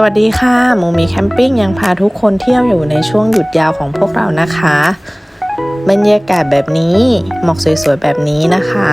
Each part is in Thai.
สวัสดีค่ะหมูมีแคมปิ้งยังพาทุกคนเที่ยวอยู่ในช่วงหยุดยาวของพวกเรานะคะบรรยากาศแบบนี้ หมอกสวยๆแบบนี้นะคะ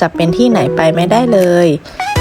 จะเป็นที่ไหนไปไม่ได้เลย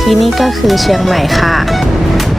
ที่นี่ก็คือเชียงใหม่ค่ะ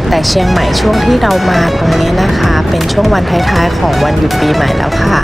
แต่เชียงใหม่ช่วงที่เรามาตรงนี้นะคะ เป็นช่วงวันท้ายๆ ของวันหยุดปีใหม่แล้วค่ะ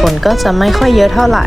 คนก็จะไม่ค่อยเยอะเท่าไหร่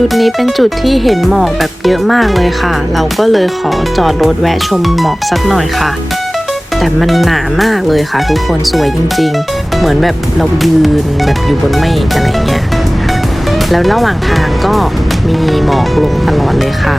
จุดนี้เป็นจุดที่เห็นหมอกแบบเยอะมากเลยค่ะ เราก็เลยขอจอดรถแวะชมหมอกสักหน่อยค่ะ แต่มันหนามากเลยค่ะ ทุกคนสวยจริง ๆ เหมือนแบบเรายืนแบบอยู่บนเมฆอะไรเงี้ยแล้วระหว่างทางก็มีหมอกลงตลอดเลยค่ะ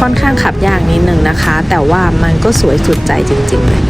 ค่อนข้างขับยากนิดนึงนะคะ แต่ว่ามันก็สวยสุดใจจริงๆเลย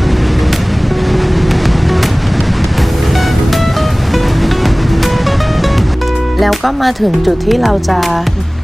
แล้วก็มาถึงจุดที่เราจะ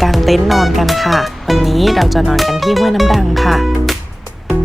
กางเต็นท์นอนกันค่ะ วันนี้เราจะนอนกันที่ห้วยน้ำดังค่ะ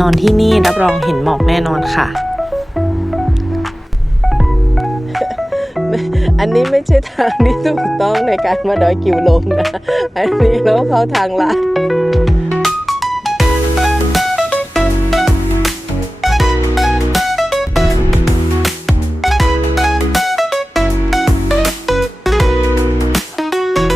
นอนที่นี่รับรองเห็นหมอกแน่นอนค่ะ อันนี้ไม่ใช่ทางที่ถูกต้องในการมาดอยกิวลมนะ อันนี้เราเข้าทางลัด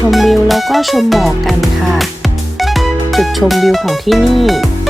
ชมวิวแล้วก็ชมหมอกกันค่ะ จุดชมวิวของที่นี่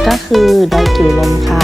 ก็คือดอยกิวลมค่ะ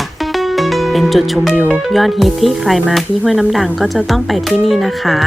เป็นจุดชมวิวยอดฮิตที่ใครมาที่ห้วยน้ำดังก็จะต้องไปที่นี่นะคะ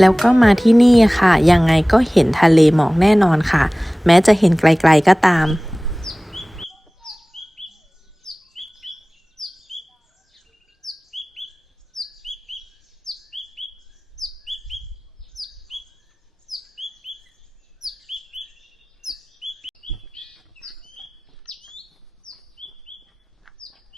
แล้วก็มาที่นี่ค่ะ ยังไงก็เห็นทะเลหมอกแน่นอนค่ะ แม้จะเห็นไกลๆก็ตาม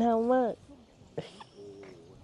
หนาวมาก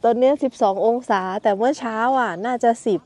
ตอนนี้สิบสององศา แต่เมื่อเช้าอะ น่าจะสิบ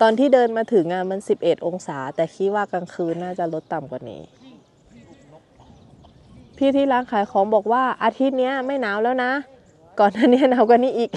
ตอนที่เดินมาถึงอะมันสิบเอ็ดองศา แต่คิดว่ากลางคืนน่าจะลดต่ำกว่านี้ พี่ที่ร้านขายของบอกว่าอาทิตย์นี้ไม่หนาวแล้วนะ ก่อนหน้านี้หนาวกว่านี้อีก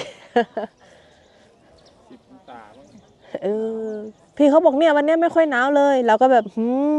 เออพี่เขาบอกเนี่ยวันนี้ไม่ค่อยหนาวเลย เราก็แบบหืม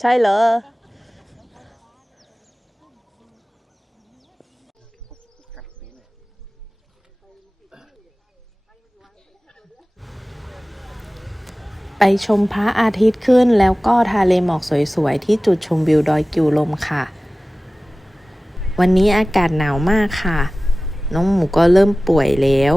ใช่เหรอ ไปชมพระอาทิตย์ขึ้น แล้วก็ทะเลหมอกสวยๆ ที่จุดชมวิวดอยกิวลมค่ะ วันนี้อากาศหนาวมากค่ะ น้องหมูก็เริ่มป่วยแล้ว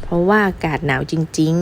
เพราะว่าอากาศหนาวจริง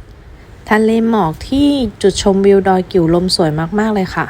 ๆ ทะเลหมอกที่จุดชมวิวดอยกิวลมสวยมากๆเลยค่ะ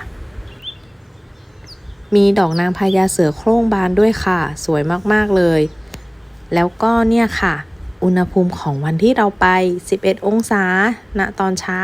มีดอกนางพญาเสือโคร่งบานด้วยค่ะ สวยมากๆเลย แล้วก็เนี่ยค่ะ อุณหภูมิของวันที่เราไป 11 องศา ณ ตอนเช้า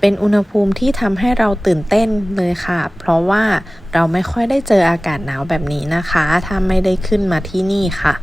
เป็นอุณหภูมิที่ทำให้เราตื่นเต้นเลยค่ะ เพราะว่าเราไม่ค่อยได้เจออากาศหนาวแบบนี้นะคะ ถ้าไม่ได้ขึ้นมาที่นี่ค่ะ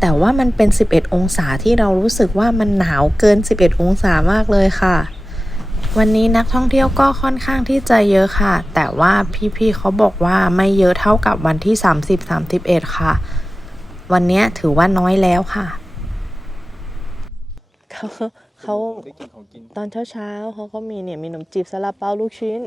แต่ว่ามันเป็น 11 องศาที่เรารู้สึกว่ามันหนาวเกิน 11 องศามากเลยค่ะวันนี้นักท่องเที่ยวก็ค่อนข้างที่จะเยอะค่ะ แต่ว่าพี่ๆเขาบอกว่าไม่เยอะเท่ากับวันที่ 30-31 ค่ะ วันนี้ถือว่าน้อยแล้วค่ะเขาเขาตอนเช้าเช้าๆเขาก็มีเนี่ยมีขนมจีบซาลาเปาลูกชิ้น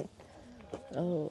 เออ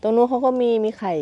ตรงนู้นเขาก็มีมีไข่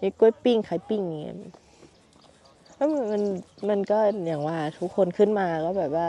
มีกล้วยปิ้งไข่ปิ้งอย่างเงี้ยแล้วมันมันก็อย่างว่าทุกคนขึ้นมาก็แบบว่า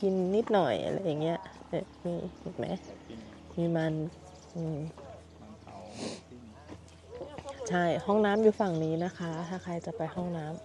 กินนิดหน่อยอะไรอย่างเงี้ยเนี่ยมีเห็นไหมมีมันอืม ใช่ห้องน้ำอยู่ฝั่งนี้นะคะ ถ้าใครจะไปห้องน้ำ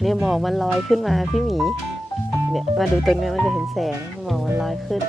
เนี่ยหมอกมันลอยขึ้นมาพี่หมีเนี่ยมาดูตรงเนี้ยมันจะเห็นแสงหมอกมันลอยขึ้น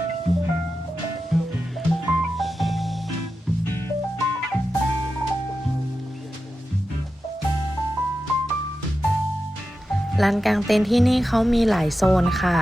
ลานกลางเต็นท์ที่นี่เขามีหลายโซนค่ะ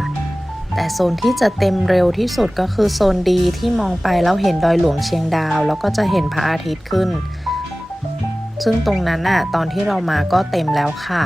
แต่โซนที่จะเต็มเร็วที่สุดก็คือโซนดีที่มองไปแล้วเห็นดอยหลวงเชียงดาว แล้วก็จะเห็นพระอาทิตย์ขึ้น ซึ่งตรงนั้นน่ะตอนที่เรามาก็เต็มแล้วค่ะ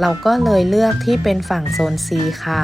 เราก็เลยเลือกที่เป็นฝั่งโซน C ค่ะ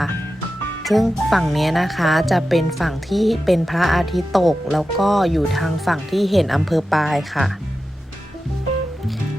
ซึ่งฝั่งนี้นะคะจะเป็นฝั่งที่เป็นพระอาทิตย์ตก แล้วก็อยู่ทางฝั่งที่เห็นอำเภอปายค่ะ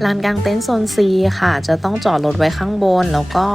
ลานกลางเต็นท์โซน C ค่ะ จะต้องจอดรถไว้ข้างบน แล้วก็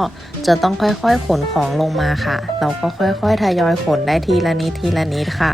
จะต้องค่อยๆขนของลงมาค่ะ เราก็ค่อยๆทยอยขนได้ทีละนิดทีละนิดค่ะ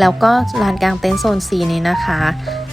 แล้วก็ลานกลางเต็นท์โซน C นี้นะคะ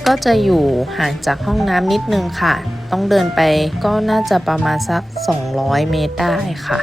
ก็จะอยู่ห่างจากห้องน้ำนิดนึงค่ะ ต้องเดินไปก็น่าจะประมาณสัก 200 เมตรได้ค่ะ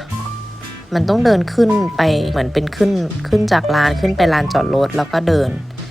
มันต้องเดินขึ้นไปเหมือนเป็นขึ้นขึ้นจากลานขึ้นไปลานจอดรถแล้วก็เดิน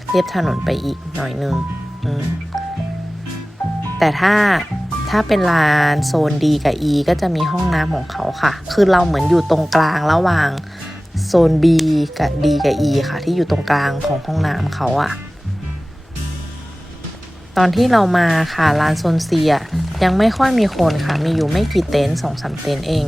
เรียบถนนไปอีกหน่อยนึง แต่ถ้าถ้าเป็นลานโซน D กับ E ก็จะมีห้องน้ำของเขาค่ะ คือเราเหมือนอยู่ตรงกลางระหว่างโซน B กับ D กับ E ค่ะ ที่อยู่ตรงกลางของห้องน้ำเขาอะตอนที่เรามาค่ะลานโซน C อะยังไม่ค่อยมีคนค่ะ มีอยู่ไม่กี่เต็นท์สองสามเต็นท์เอง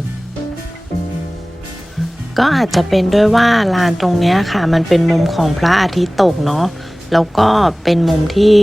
ก็อาจจะเป็นด้วยว่าลานตรงนี้ค่ะ มันเป็นมุมของพระอาทิตย์ตกเนาะ แล้วก็เป็นมุมที่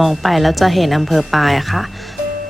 มองไปแล้วจะเห็นอำเภอปายค่ะ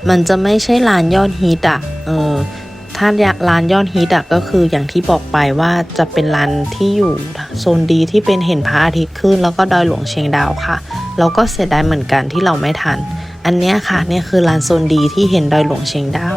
มันจะไม่ใช่ลานยอดฮิตอะเออถ้าลานยอดฮิตอะก็คืออย่างที่บอกไปว่าจะเป็นลานที่อยู่โซนดีที่เป็นเห็นพระอาทิตย์ขึ้น แล้วก็ดอยหลวงเชียงดาวค่ะเราก็เสียดายเหมือนกันที่เราไม่ทัน อันนี้ค่ะเนี่ยคือลานโซนดีที่เห็นดอยหลวงเชียงดาว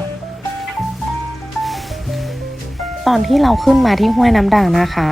ตอนที่เราขึ้นมาที่ห้วยน้ำด่างนะคะ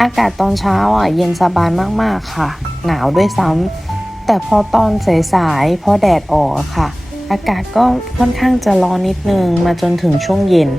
อากาศตอนเช้าอะเย็นสบายมากๆค่ะ หนาวด้วยซ้ำแต่พอตอนสายๆพอแดดออกค่ะ อากาศก็ค่อนข้างจะร้อนนิดนึงมาจนถึงช่วงเย็น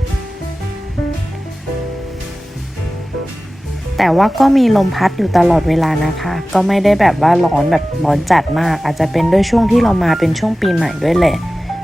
แต่ว่าก็มีลมพัดอยู่ตลอดเวลานะคะ ก็ไม่ได้แบบว่าร้อนแบบร้อนจัดมาก อาจจะเป็นด้วยช่วงที่เรามาเป็นช่วงปีใหม่ด้วยแหละ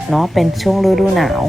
เนาะเป็นช่วงฤดูหนาว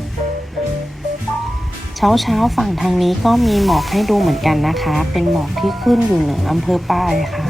เช้าเช้าๆฝั่งทางนี้ก็มีหมอกให้ดูเหมือนกันนะคะ เป็นหมอกที่ขึ้นอยู่เหนืออำเภอป้ายค่ะ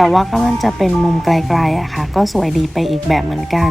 แต่ว่าก็มันจะเป็นมุมไกลๆอะค่ะ ก็สวยดีไปอีกแบบเหมือนกัน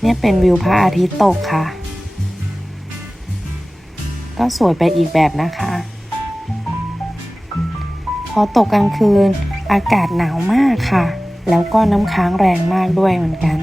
เนี่ยเป็นวิวพระอาทิตย์ตกค่ะ ก็สวยไปอีกแบบนะคะ พอตกกลางคืนอากาศหนาวมากค่ะ แล้วก็น้ำค้างแรงมากด้วยเหมือนกัน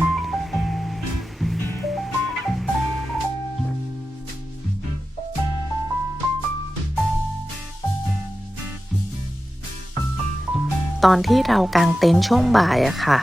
ตอนที่เรากางเต็นท์ช่วงบ่ายอะค่ะ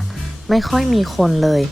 ไม่ค่อยมีคนเลย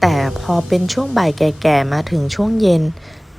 แต่พอเป็นช่วงบ่ายแก่ๆมาถึงช่วงเย็น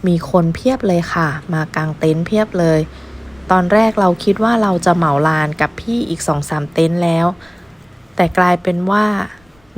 มีคนเพียบเลยค่ะ มากางเต็นท์เพียบเลย ตอนแรกเราคิดว่าเราจะเหมาลานกับพี่อีกสองสามเต็นท์แล้ว แต่กลายเป็นว่า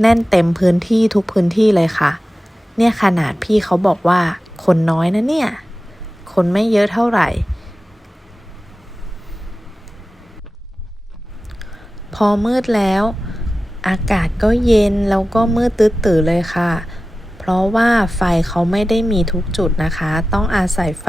แน่นเต็มพื้นที่ทุกพื้นที่เลยค่ะ เนี่ยขนาดพี่เขาบอกว่า คนน้อยนะเนี่ย คนไม่เยอะเท่าไหร่ พอมืดแล้ว อากาศก็เย็นแล้วก็มืดตื้อๆเลยค่ะ เพราะว่าไฟเขาไม่ได้มีทุกจุดนะคะ ต้องอาศัยไฟ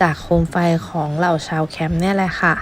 จากโคมไฟของเหล่าชาวแคมป์เนี่ยแหละค่ะ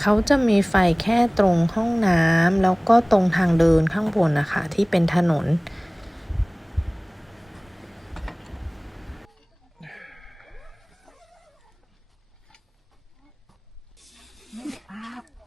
เขาจะมีไฟแค่ตรงห้องน้ำแล้วก็ตรงทางเดินข้างบนนะคะ ที่เป็นถนน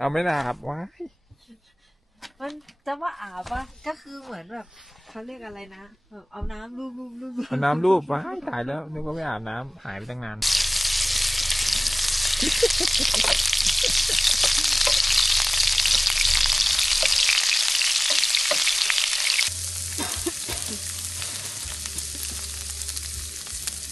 เอาไม่นาบว้ายมันจะว่าอาบปะก็คือเหมือนแบบเขาเรียกอะไรนะแบบเอาน้ำลูบลูบลูบเอาน้ำรูปว้ายตายแล้วนึกว่าไม่อาบน้ำหายไปตั้งนาน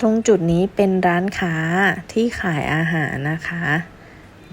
ตรงจุดนี้เป็นร้านค้าที่ขายอาหารนะคะ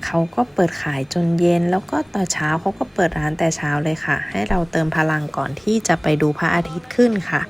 เขาก็เปิดขายจนเย็น แล้วก็ต่อเช้าเขาก็เปิดร้านแต่เช้าเลยค่ะ ให้เราเติมพลังก่อนที่จะไปดูพระอาทิตย์ขึ้นค่ะ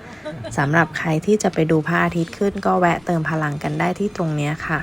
สำหรับใครที่จะไปดูพระอาทิตย์ขึ้น ก็แวะเติมพลังกันได้ที่ตรงนี้ค่ะ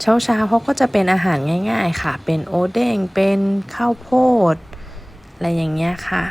เช้าๆเขาก็จะเป็นอาหารง่าย ๆ ค่ะ เป็นโอเด้ง เป็นข้าวโพด อะไรอย่างเงี้ยค่ะ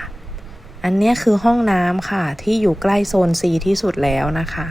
อันเนี้ยคือห้องน้ำค่ะ ที่อยู่ใกล้โซน C ที่สุดแล้วนะคะ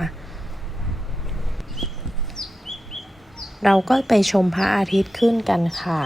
เราก็ไปชมพระอาทิตย์ขึ้นกันค่ะ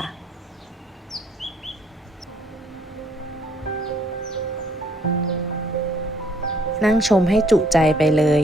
นั่งชมให้จุใจไปเลย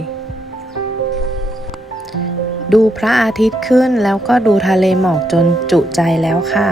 ดูพระอาทิตย์ขึ้นแล้วก็ดูทะเลหมอกจนจุใจแล้วค่ะ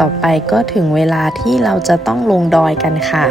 ต่อไปก็ถึงเวลาที่เราจะต้องลงดอยกันค่ะ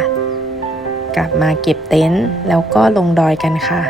กลับมาเก็บเต็นท์แล้วก็ลงดอยกันค่ะ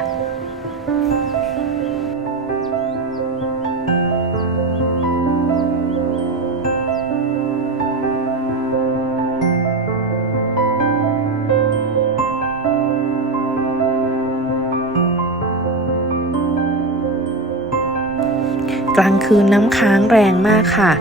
กลางคืนน้ำค้างแรงมากค่ะ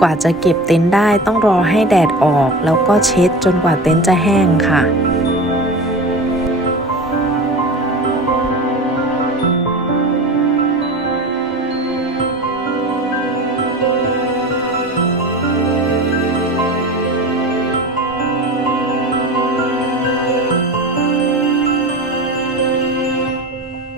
กว่าจะเก็บเต็นท์ได้ต้องรอให้แดดออก แล้วก็เช็ดจนกว่าเต็นท์จะแห้งค่ะ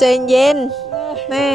ใจเย็นแม่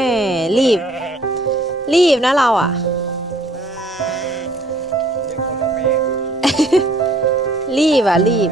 รีบ รีบนะเราอะ รีบอะ รีบ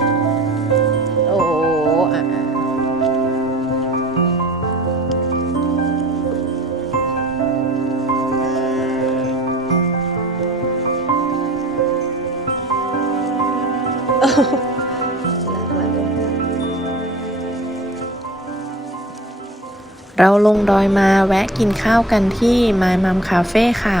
เราลงดอยมาแวะกินข้าวกันที่ไมมัมคาเฟ่ค่ะ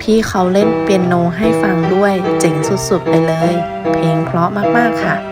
พี่เขาเล่นเปียโนให้ฟังด้วยเจ๋งสุดๆไปเลย เพลงเพราะมากๆค่ะ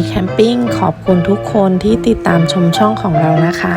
ีแคมปิ้งขอบคุณทุกคนที่ติดตามชมช่องของเรานะคะ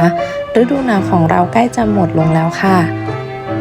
ฤดูหนาวของเราใกล้จะหมดลงแล้วค่ะ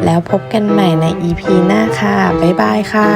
แล้วพบกันใหม่ใน EP หน้าค่ะ บ๊ายบายค่ะ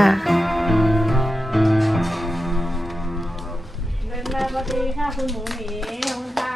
เป็นไรสวัสดีค่ะคุณหมูหมีขอบคุณค่ะ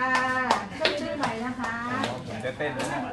ช่วยด้วยหน่นะคะจะเต้นนะ